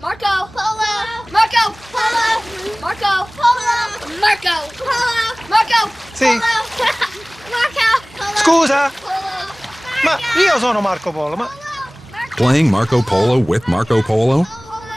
Marco. Polo. Marco. Polo. Marco. Polo. Marco. Polo. Marco. Sì. Polo. Marco. Polo. Scusa, Polo. ma io sono Marco Polo, ma Playing Marco Polo with Marco Polo?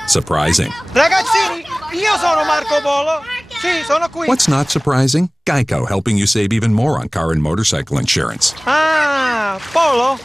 Surprising. ragazzini, io sono Marco Polo. Sì, sono qui. What's not surprising? Geico helping you save even more on car and motorcycle insurance. Ah, Polo?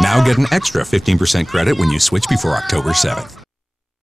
Now get an extra 15% credit when you switch before October 7th.